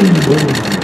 Muy bueno.